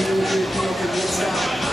New York, Brooklyn, Woodstock.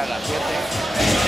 a las 7.